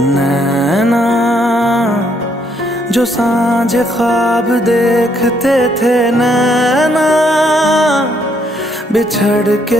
नैना जो साँझ ख्वाब देखते थे नैना बिछड़ के